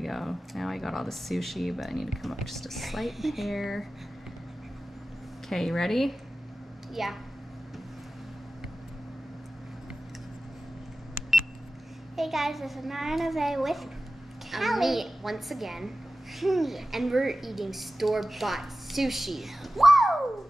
we go. Now I got all the sushi, but I need to come up just a slight hair. Okay, you ready? Yeah. Hey guys, this is Nana Vay with I'm Callie. me once again, and we're eating store-bought sushi. Woo!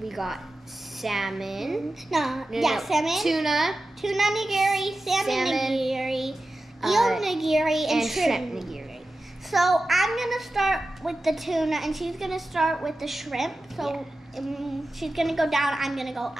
We got salmon. Mm-hmm. No, No, yeah, no, salmon, Tuna tuna nigiri, salmon, Salmon, nigiri, eel nigiri, and, and shrimp. shrimp nigiri. So I'm gonna start with the tuna, and she's gonna start with the shrimp. So um, she's gonna go down. I'm gonna go up.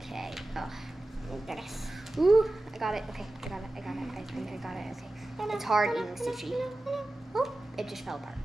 Okay. Oh. Goodness. Ooh, I got it. Okay, I got it. I got it. I think I got it. Okay. It's hard eating sushi. Oh, it just fell apart.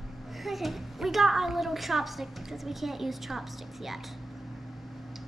Okay, we got our little chopstick because we can't use chopsticks yet.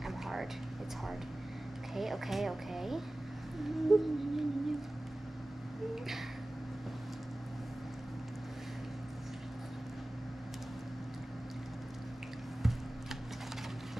I'm hard. It's hard. Okay, okay, okay.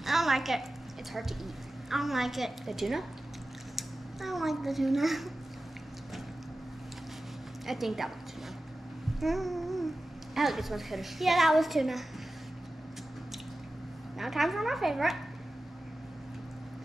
I don't like it. It's hard to eat. I don't like it. The tuna? I don't like the tuna. I think that was tuna. Mm. I like this one's kind of Yeah, that was tuna. Now time for my favorite.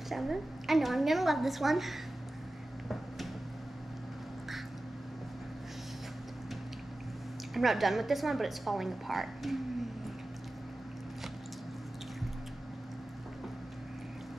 salmon. I know I'm gonna love this one. I'm not done with this one, but it's falling apart.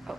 Oh.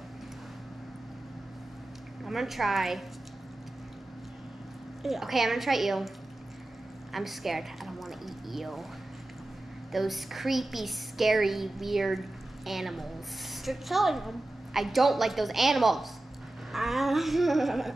I'm gonna try. Yeah. Okay, I'm gonna try eel. I'm scared. I don't want to eat eel. Those creepy, scary, weird animals. You're killing them. I don't like those animals. Ah.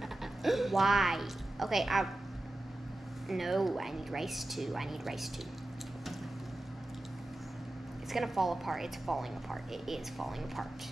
Why? Okay, I. No, I need rice too. I need rice too. It's gonna fall apart. It's falling apart. It is falling apart.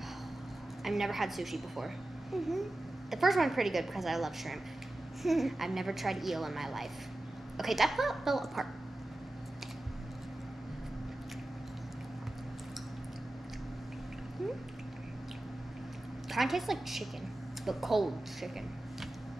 I've never had sushi before. Mhm. The first one pretty good because I love shrimp. I've never tried eel in my life. Okay, that fell, fell apart. Kind of tastes like chicken, but cold chicken.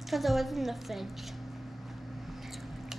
Because it was in the fridge.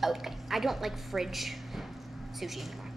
Okay, I don't like fridge sushi anymore.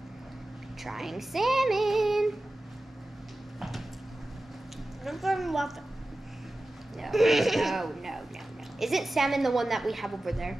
Trying salmon. I'm love it. No, no, no, no, no. Isn't salmon the one that we have over there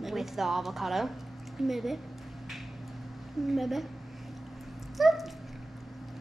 Maybe. with the avocado? Maybe. Maybe. Hmm.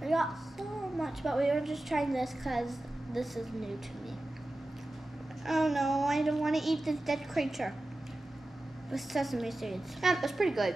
I got so much, but we were just trying this because this is new to me. Oh no, I don't want to eat this dead creature. With sesame seeds. Um, it's pretty good.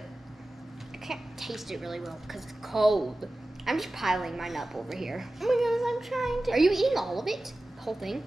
I can't taste it really well because it's cold. I'm just piling mine up over here. Oh my goodness, I'm trying to. Are you eating all of it? The whole thing?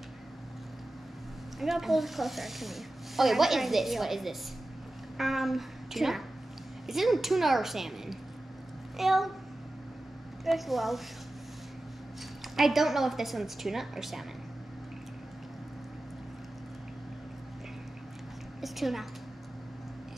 I gotta pull it closer to me. Okay, I'm what is this? What is this? Um, Tuna? tuna. Is this tuna or salmon? Ew. It's Welsh. I don't know if this one's tuna or salmon. It's tuna.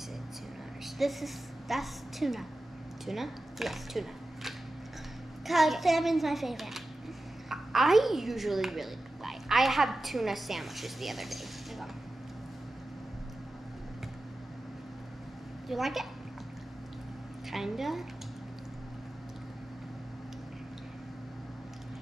It tuna? This is that's tuna. Tuna? Yes. Tuna. Cause salmon's my favorite. I usually really like. I had tuna sandwiches the other day. Do you like it? Kinda.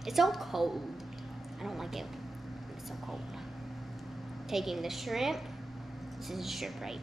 It's so cold. I don't like it. It's so cold. Taking the shrimp. This is a shrimp, right?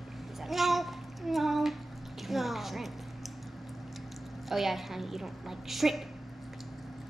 No, no. shrimp? You don't like no. shrimp. Oh yeah, honey, you don't like shrimp.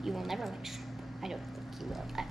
You will never like shrimp. I don't think you will ever.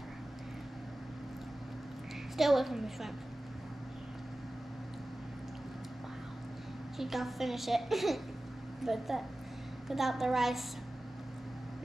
Stay away from the shrimp. Wow. She can finish it. but that without the rice.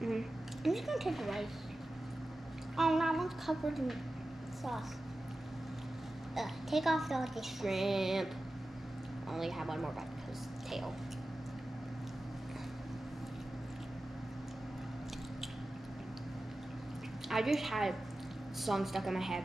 Mm-hmm. I'm just gonna take the rice. Oh, that one's covered in sauce. Ugh, take off the like a shrimp. Only have one more bite because tail. I just had a song stuck in my head.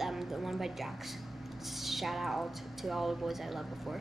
Um, the one by Jax. Shout out to, to all the boys I loved before.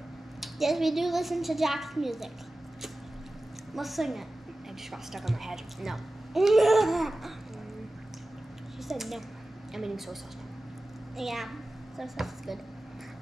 Yes, we do listen to Jax music. Let's sing it. I just got stuck in my head. No. she said no. I'm eating soy sauce now. Yeah, soy sauce is good.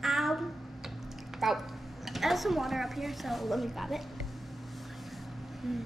Um, Out. I have some water up here, so let me grab it. Hmm.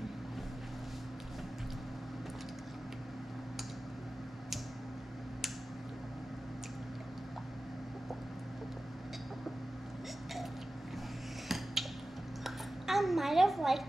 I might have liked.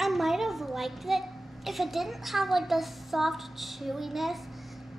I might have liked it if it didn't have like the soft chewiness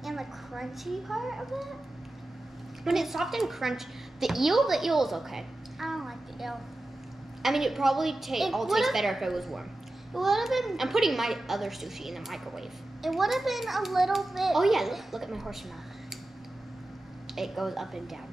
and the crunchy part of it. When it's soft and crunch, the eel, the eel is okay. I don't like the eel. I mean, it probably ta- It all tastes better if it was warm. It would have been. I'm putting my other sushi in the microwave. It would have been a little bit. Oh yeah, look, look at my horse mouth. It goes up and down.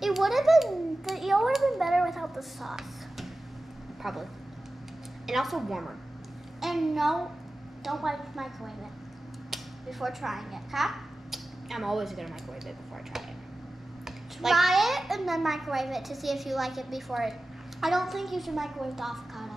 It would have been. The eel would have been better without the sauce. Probably. And also warmer. And no, don't like microwave it before trying it, huh? I'm always gonna microwave it before I try it. Like- Try it and then microwave it to see if you like it before it. I don't think you should microwave the avocado.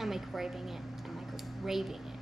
I'm microwaving it. I'm microwaving it.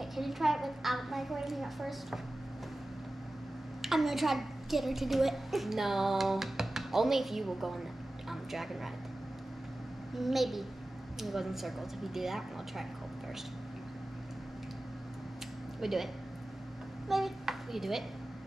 Okay, can you try it without microwaving it first? I'm gonna try to get her to do it. No. Only if you will go on the um, dragon ride. Maybe. You go in circles. If you do that, I'll try it cold first. We do it. Maybe. We do it.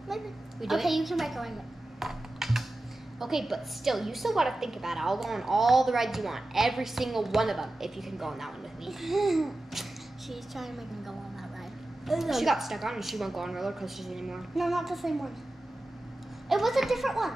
Maybe. We do okay, it. you can microwave it. Okay, but still, you still gotta think about it. I'll go on all the rides you want, every single one of them, if you can go on that one with me. She's trying to make me go on that ride. She got stuck on and she won't go on roller coasters anymore. No, not the same one. It was a different one.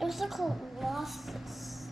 It was the Colossus.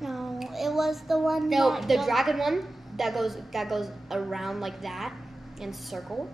No, it was the one. No, the dragon one that goes that goes around like that in circle.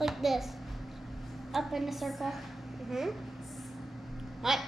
Like this. Up in a circle. Mhm. What?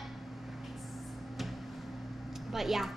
But yeah.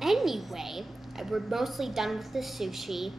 Anyway, we're mostly done with the sushi.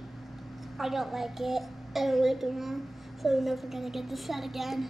I don't like it. I don't like the one. So I'm never gonna get the set again.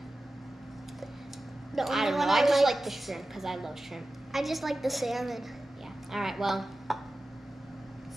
The only I don't know. one I just like, like the shrimp because I love shrimp. I just like the salmon. Yeah. All right. Well,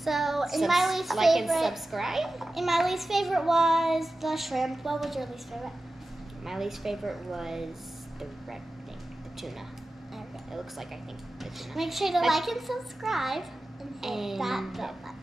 So in subs- my least like favorite, and subscribe. in my least favorite was the shrimp. What was your least favorite? My least favorite was the red thing, the tuna. Go. It looks like I think the tuna. Make sure to Like- like and subscribe and hit that bell button.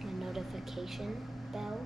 The notification bell.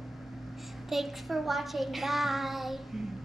Thanks for watching. Bye.